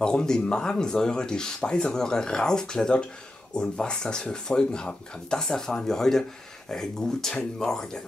warum die Magensäure die Speiseröhre raufklettert und was das für Folgen haben kann. Das erfahren wir heute. Äh, guten Morgen.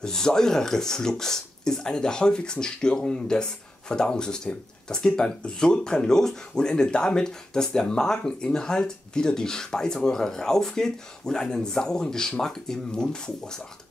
Säurereflux ist eine der häufigsten Störungen des Verdauungssystems. Das geht beim Sodbrennen los und endet damit, dass der Mageninhalt wieder die Speiseröhre raufgeht und einen sauren Geschmack im Mund verursacht.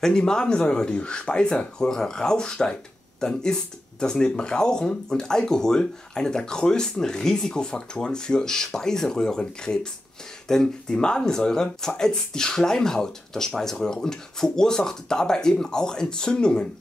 Wenn die Magensäure die Speiseröhre raufsteigt, dann ist das neben Rauchen und Alkohol einer der größten Risikofaktoren für Speiseröhrenkrebs. Denn die Magensäure verätzt die Schleimhaut der Speiseröhre und verursacht dabei eben auch Entzündungen.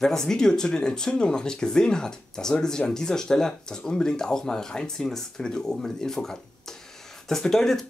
Wer das Video zu den Entzündungen noch nicht gesehen hat, der sollte sich an dieser Stelle das unbedingt auch mal reinziehen, das findet ihr oben in den Infokarten. Das bedeutet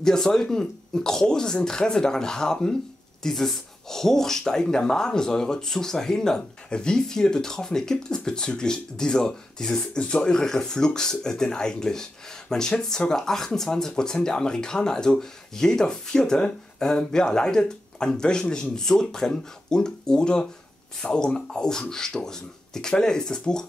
wir sollten ein großes Interesse daran haben dieses Hochsteigen der Magensäure zu verhindern. Wie viele Betroffene gibt es bezüglich dieser, dieses Säurereflux äh, denn eigentlich? Man schätzt ca. 28% der Amerikaner, also jeder vierte äh, ja, leidet an wöchentlichen Sodbrennen und oder saurem Aufstoßen. Die Quelle ist das Buch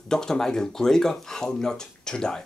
Dr. Michael Greger How Not to Die.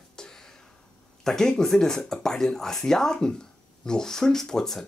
Dagegen sind es bei den Asiaten nur 5%.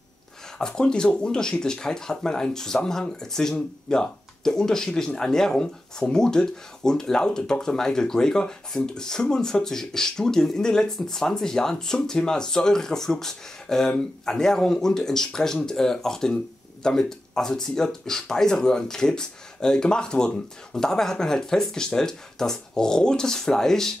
Aufgrund dieser Unterschiedlichkeit hat man einen Zusammenhang zwischen ja, der unterschiedlichen Ernährung vermutet und laut Dr. Michael Greger sind 45 Studien in den letzten 20 Jahren zum Thema Säurereflux, ähm, Ernährung und entsprechend äh, auch den damit assoziiert Speiseröhrenkrebs äh, gemacht worden. Und dabei hat man halt festgestellt, dass rotes Fleisch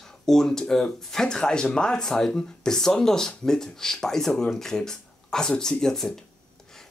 und äh, fettreiche Mahlzeiten besonders mit Speiseröhrenkrebs assoziiert sind.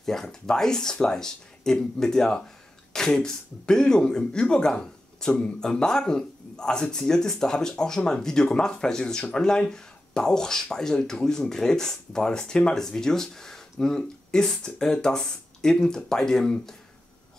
Während Weißfleisch eben mit der Krebsbildung im Übergang zum äh, Magen assoziiert ist, da habe ich auch schon mal ein Video gemacht, vielleicht ist es schon online, Bauchspeicheldrüsenkrebs war das Thema des Videos, hm, ist äh, das eben bei dem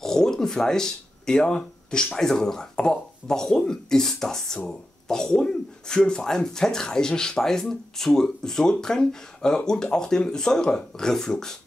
roten Fleisch eher die Speiseröhre. Aber warum ist das so? Warum führen vor allem fettreiche Speisen zu Sodbrennen äh, und auch dem Säurereflux?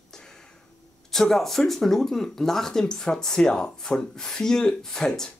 Circa 5 Minuten nach dem Verzehr von viel Fett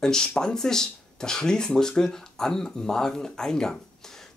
entspannt sich der Schließmuskel am Mageneingang,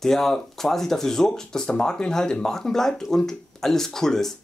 der quasi dafür sorgt, dass der Mageninhalt im Magen bleibt und alles cool ist.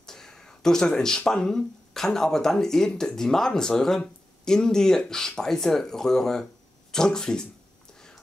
Durch das Entspannen kann aber dann eben die Magensäure in die Speiseröhre zurückfließen.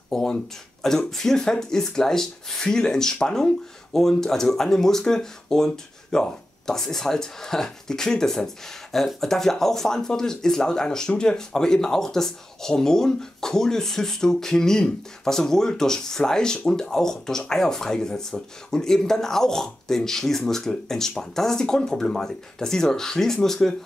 Und also viel Fett ist gleich viel Entspannung und also an dem Muskel und ja, das ist halt die Quintessenz. Äh, dafür auch verantwortlich ist laut einer Studie aber eben auch das Hormon Cholecystokinin, was sowohl durch Fleisch und auch durch Eier freigesetzt wird und eben dann auch den Schließmuskel entspannt. Das ist die Grundproblematik, dass dieser Schließmuskel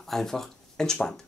einfach entspannt.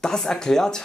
Das erklärt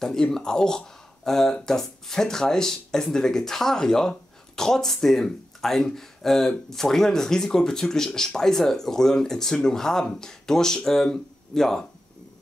dann eben auch, äh, dass fettreich essende Vegetarier trotzdem ein äh, verringerndes Risiko bezüglich Speiseröhrenentzündung haben durch ähm, ja,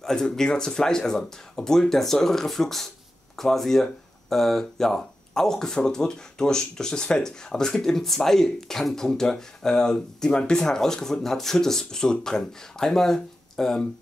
also im Gegensatz zu Fleischessern, obwohl der Säurereflux quasi äh, ja, auch gefördert wird durch, durch das Fett. Aber es gibt eben zwei Kernpunkte äh, die man bisher herausgefunden hat für das Sodbrennen. Einmal ähm,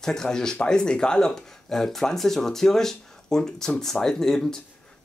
fettreiche Speisen, egal ob äh, pflanzlich oder tierisch und zum zweiten eben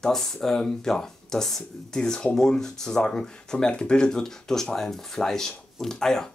dass ähm, ja, dass dieses Hormon sozusagen vermehrt gebildet wird durch vor allem Fleisch und Eier.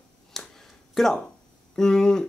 Genau. Mm.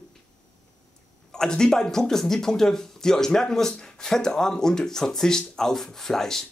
Also die beiden Punkte sind die Punkte die ihr Euch merken müsst, fettarm und Verzicht auf Fleisch.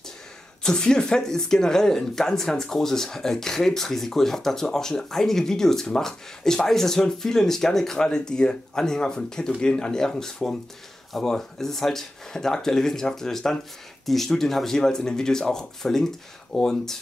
Zu viel Fett ist generell ein ganz ganz großes äh, Krebsrisiko. Ich habe dazu auch schon einige Videos gemacht. Ich weiß das hören viele nicht gerne, gerade die Anhänger von ketogenen Ernährungsformen aber es ist halt der aktuelle wissenschaftliche Stand. Die Studien habe ich jeweils in den Videos auch verlinkt und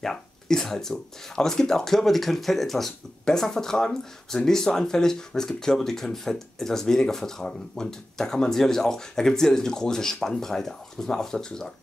ja, ist halt so. Aber es gibt auch Körper die können Fett etwas besser vertragen, sind nicht so anfällig und es gibt Körper die können Fett etwas weniger vertragen und da kann man sicherlich auch, da gibt es sicherlich eine große Spannbreite auch, muss man auch dazu sagen.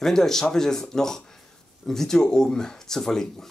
Eventuell schaffe ich es noch ein Video oben zu verlinken.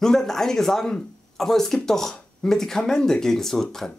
Nun werden einige sagen, aber es gibt doch Medikamente gegen Sodbrennen.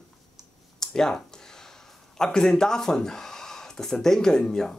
Ja, Abgesehen davon, dass der Denker in mir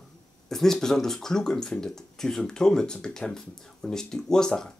es nicht besonders klug empfindet die Symptome zu bekämpfen und nicht die Ursache,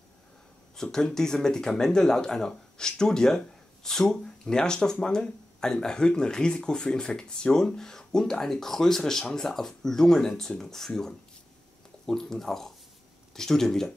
so können diese Medikamente laut einer Studie zu Nährstoffmangel, einem erhöhten Risiko für Infektion und eine größere Chance auf Lungenentzündung führen. unten auch die Studien wieder.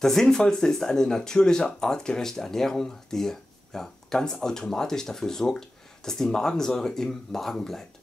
Das sinnvollste ist eine natürliche artgerechte Ernährung die ja, ganz automatisch dafür sorgt dass die Magensäure im Magen bleibt.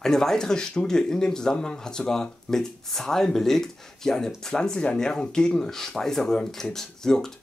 Eine weitere Studie in dem Zusammenhang hat sogar mit Zahlen belegt wie eine pflanzliche Ernährung gegen Speiseröhrenkrebs wirkt.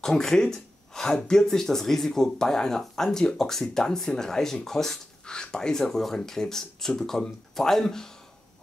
Konkret halbiert sich das Risiko bei einer antioxidantienreichen Kost Speiseröhrenkrebs zu bekommen. Vor allem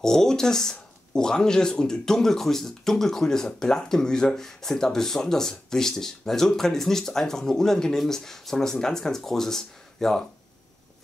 rotes, oranges und dunkelgrünes, dunkelgrünes Blattgemüse sind da besonders wichtig, weil Sodbrennen ist nichts einfach nur unangenehmes, sondern ist ein ganz ganz großes ja,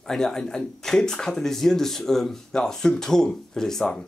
eine, ein, ein krebskatalysierendes ähm, ja, Symptom würde ich sagen.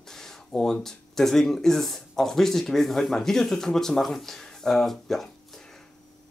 Und deswegen ist es auch wichtig gewesen heute mal ein Video darüber zu machen. Äh, ja.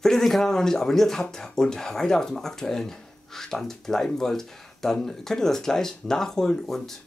Wenn ihr den Kanal noch nicht abonniert habt und weiter auf dem aktuellen Stand bleiben wollt, dann könnt ihr das gleich nachholen und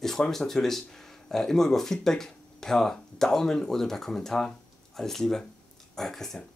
ich freue mich natürlich äh, immer über Feedback per Daumen oder per Kommentar. Alles Liebe, Euer Christian.